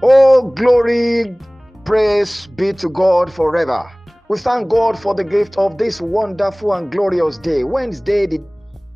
Oh, glory, praise be to God forever. We thank God for the gift of this wonderful and glorious day, Wednesday, the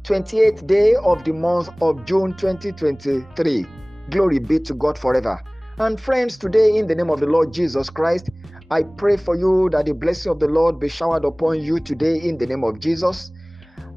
28th day of the month of June 2023. Glory be to God forever. And friends, today, in the name of the Lord Jesus Christ, I pray for you that the blessing of the Lord be showered upon you today in the name of Jesus.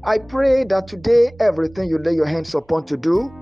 I pray that today, everything you lay your hands upon to do,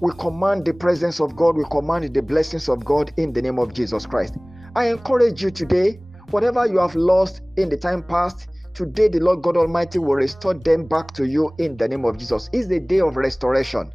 we command the presence of God, we command the blessings of God in the name of Jesus Christ. I encourage you today, whatever you have lost in the time past, today the Lord God Almighty will restore them back to you in the name of Jesus. It's the day of restoration.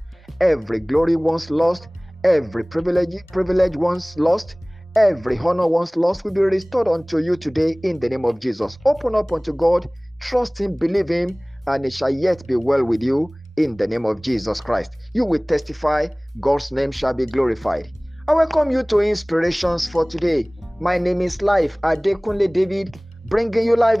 Every glory once lost, every privilege, privilege once lost, every honor once lost will be restored unto you today in the name of Jesus. Open up unto God, trust Him, believe Him, and it shall yet be well with you in the name of Jesus Christ. You will testify, God's name shall be glorified. I welcome you to Inspirations for today. My name is Life Adekunle David, bringing you live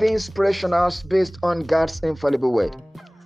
inspirationals based on God's infallible word.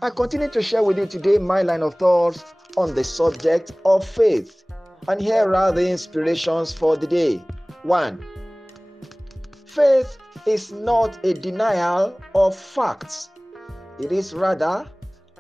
I continue to share with you today my line of thoughts on the subject of faith. And here are the inspirations for the day. 1. Faith is not a denial of facts, it is rather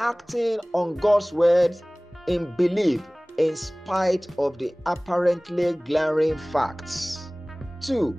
acting on God's words in belief in spite of the apparently glaring facts. 2.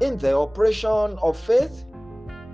In the operation of faith,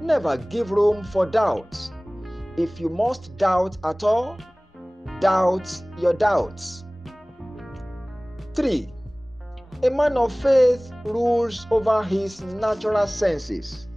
never give room for doubt. If you must doubt at all, doubt your doubts. 3. A man of faith rules over his natural senses.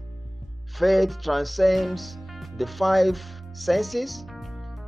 Faith transcends the five senses?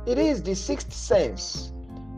It is the sixth sense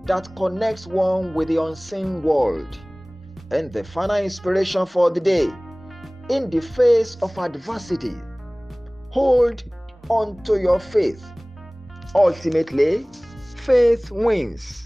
that connects one with the unseen world. And the final inspiration for the day in the face of adversity, hold on to your faith. Ultimately, faith wins.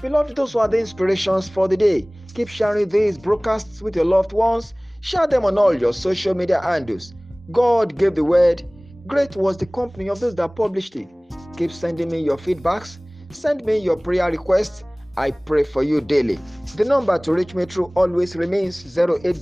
Beloved, those are the inspirations for the day. Keep sharing these broadcasts with your loved ones. Share them on all your social media handles. God gave the word Great was the company of those that published it. Keep sending me your feedbacks. Send me your prayer requests. I pray for you daily. The number to reach me through always remains 080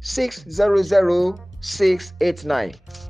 600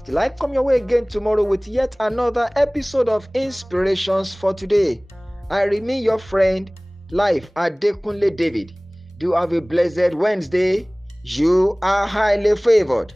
Till I come your way again tomorrow with yet another episode of Inspirations for Today. I remain your friend, Life Adekunle David. Do have a blessed Wednesday. You are highly favored.